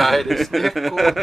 Aires, Mercúrio,